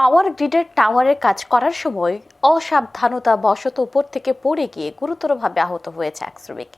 পাওয়ার গ্রিডের টাওয়ারে কাজ করার সময় অসাবধানতা বশত উপর থেকে পড়ে গিয়ে গুরুতরভাবে আহত হয়েছে এক শ্রমিক।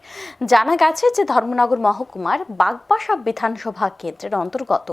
জানা গেছে যে ধর্মনগর মহকুমার বাগবাসা বিধানসভা কেন্দ্রের অন্তর্গত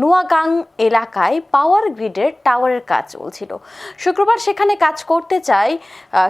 নোয়াগাং এলাকায় পাওয়ার গ্রিডের টাওয়ারের কাজ চলছিল। শুক্রবার সেখানে কাজ করতে চাই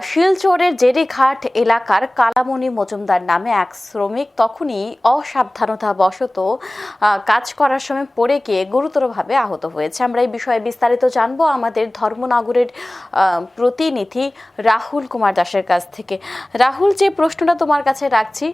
শিলচরের জেরিঘাট এলাকার কালামণি মজুমদার নামে এক শ্রমিক। তখনই অসাবধানতা বশত কাজ করার সময় পড়ে গিয়ে গুরুতরভাবে আহত হয়েছে। আমরা এই বিষয়ে বিস্তারিত জানব। আমাদের ধর্মনগরের প্রতিনিধি রাহুল কুমার দাসের কাছ থেকে। রাহুল, যে প্রশ্নটা তোমার কাছে রাখছি,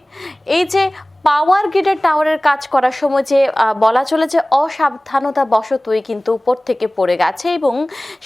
এই যে পাওয়ার গ্রিডের টাওয়ারের কাজ করার সময় যে বলা চলে যে অসাবধানতা বশতই কিন্তু উপর থেকে পড়ে গেছে এবং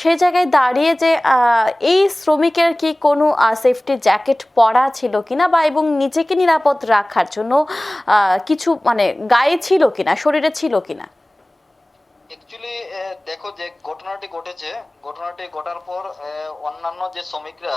সেই জায়গায় দাঁড়িয়ে যে এই শ্রমিকের কি কোনো সেফটি জ্যাকেট পরা ছিল কিনা বা এবং নিজেকে নিরাপদ রাখার জন্য কিছু মানে গায়ে ছিল কিনা, শরীরে ছিল কিনা? অ্যাকচুয়ালি দেখো যে ঘটনাটি ঘটেছে, ঘটনাটি ঘটার পর অন্যান্য যে শ্রমিকরা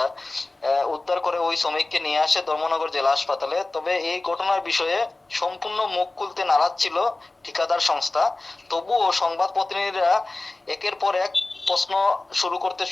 উদ্ধার করে ওই শ্রমিককে নিয়ে আসে ধর্মনগর জেলা হাসপাতালে। তবে এই ঘটনার বিষয়ে সম্পূর্ণ মুখ খুলতে নারাজ ছিল ঠিকাদার সংস্থা। তবুও সংবাদ প্রতিনিধিরা একের পর এক প্রশ্ন শুরু করতে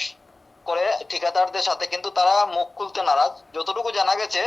করে ঠিকাদারদের সাথে, কিন্তু তারা মুখ খুলতে নারাজ। যতটুকু জানা গেছে,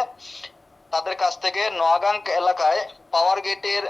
তাদের কাছ থেকে নোয়াগাং এলাকায় পাওয়ার গেটের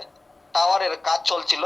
টাওয়ারের কাজ চলছিল।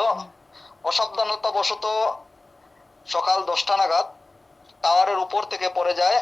অসাবধানতা বশত সকাল দশটা নাগাদ টাওয়ারের উপর থেকে পড়ে যায়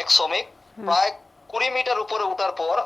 এক শ্রমিক। প্রায় কুড়ি মিটার উপরে ওঠার পর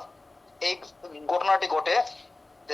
এই ঘটনাটি ঘটে।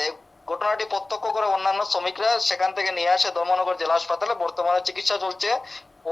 এই ঘটনাটি প্রত্যক্ষ করে অন্যান্য শ্রমিকরা সেখান থেকে নিয়ে আসে ধর্মনগর জেলা হাসপাতালে। বর্তমানে চিকিৎসা চলছে।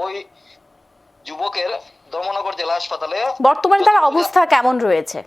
ওই যুবকের ধর্মনগর জেলা হাসপাতালে বর্তমানে তার অবস্থা কেমন রয়েছে?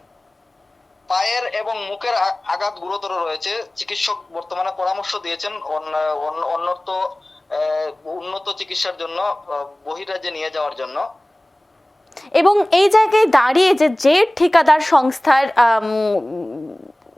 পায়ের এবং মুখের আঘাত গুরুতর রয়েছে। চিকিৎসক বর্তমানে পরামর্শ দিয়েছেন অন্য- অন্য- অন্যত্র উন্নত চিকিৎসার জন্য বহিরাজ্যে নিয়ে যাওয়ার জন্য। এবং এই জায়গায় দাঁড়িয়ে যে যে ঠিকাদার সংস্থার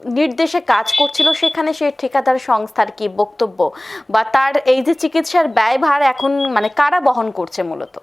নির্দেশে কাজ করছিল, সেখানে সেই ঠিকাদার সংস্থার কি বক্তব্য? বা তার এই যে চিকিৎসার ব্যয়ভার এখন মানে কারা বহন করছে মূলত?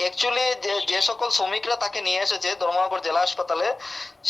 অ্যাকচুয়ালি যে সকল শ্রমিকরা তাকে নিয়ে এসেছে ধর্মনগর জেলা হাসপাতালে,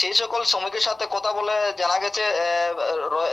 সেই সকল শ্রমিকের সাথে কথা বলে জানা গেছে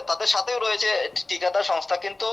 তাদের সাথেও রয়েছে ঠিকাদার সংস্থা। কিন্তু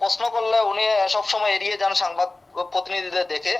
প্রশ্ন করলে উনি সব সময় এড়িয়ে যান সংবাদ প্রতিনিধিদের দেখে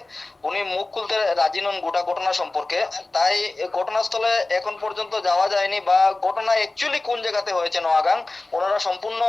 উনি মুখ খুলতে রাজি নন গোটা ঘটনা সম্পর্কে। তাই ঘটনাস্থলে এখন পর্যন্ত যাওয়া যায়নি বা ঘটনা অ্যাকচুয়ালি কোন জায়গাতে হয়েছে নোয়াগাং ওনারা সম্পূর্ণ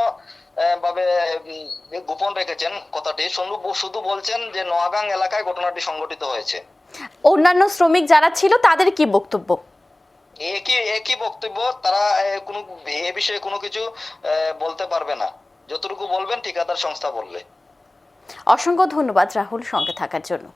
ভাবে গোপন রেখেছেন কথাটি। শুধু শুধু বলছেন যে নোয়াগাং এলাকায় ঘটনাটি সংঘটিত হয়েছে। অন্যান্য শ্রমিক যারা ছিল তাদের কি বক্তব্য? একই একই বক্তব্য? তারা কোনো এ বিষয়ে কোনো কিছু বলতে পারবে না। যতটুকু বলবেন ঠিকাদার সংস্থা বললে অসংখ্য ধন্যবাদ রাহুল সঙ্গে থাকার জন্য।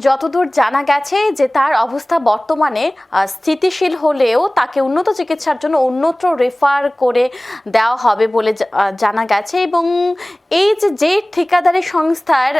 যতদূর জানা গেছে যে তার অবস্থা বর্তমানে স্থিতিশীল হলেও তাকে উন্নত চিকিৎসার জন্য অন্যত্র রেফার করে দেওয়া হবে বলে জানা গেছে এবং এই যে ঠিকাদারি সংস্থার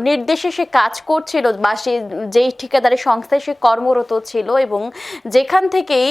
নির্দেশে সে কাজ করছিল বা সে যেই ঠিকাদারি সংস্থায় সে কর্মরত ছিল এবং যেখান থেকেই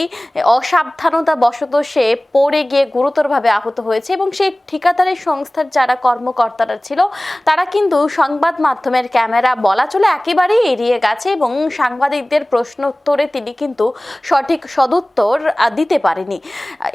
অসাবধানতা বশত সে পড়ে গিয়ে গুরুতরভাবে আহত হয়েছে এবং সেই ঠিকাদারি সংস্থার যারা কর্মকর্তারা ছিল, তারা কিন্তু সংবাদ মাধ্যমের ক্যামেরা বলা চলে একেবারেই এড়িয়ে গেছে এবং সাংবাদিকদের প্রশ্ন উত্তরে তিনি কিন্তু সঠিক সদুত্তর দিতে পারেনি।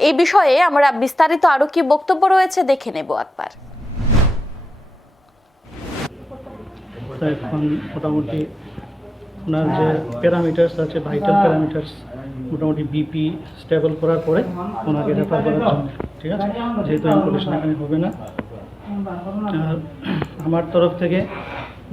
এই বিষয়ে আমরা বিস্তারিত আরও কি বক্তব্য রয়েছে দেখে নেব একবার। এখন মোটামুটি ওনার যে প্যারামিটার্স আছে ভাইটাল প্যারামিটার্স মোটামুটি বিপি স্টেবল করার পরে ওনাকে রেফার করার জন্য ঠিক আছে? যেহেতু ইনফরমেশন এখানে হবে না। আমার তরফ থেকে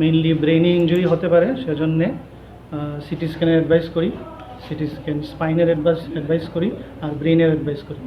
মেইনলি ব্রেনে ইঞ্জুরি হতে পারে, সেজন্যে সিটি স্ক্যানের অ্যাডভাইস করি সিটি স্ক্যান স্পাইনের অ্যাডভাইস অ্যাডভাইস করি, আর ব্রেনের অ্যাডভাইস করি।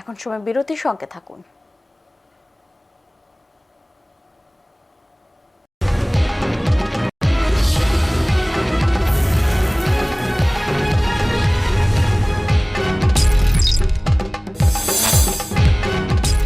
এখন সময় বিরতির সঙ্গে থাকুন।